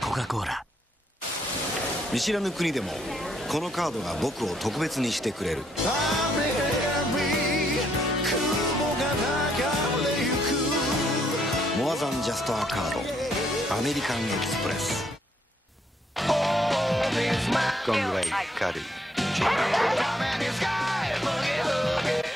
コカ・コーラ。見知らぬ国でもこのカードが僕を特別にしてくれる。モアザンジャストアカード。アメリカンエキスプレス。こんぐらい軽い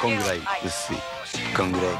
こんぐらい薄い。こんぐらい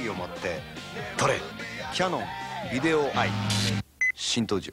愛を持って取れ。キャノン。ビデオアイ新登場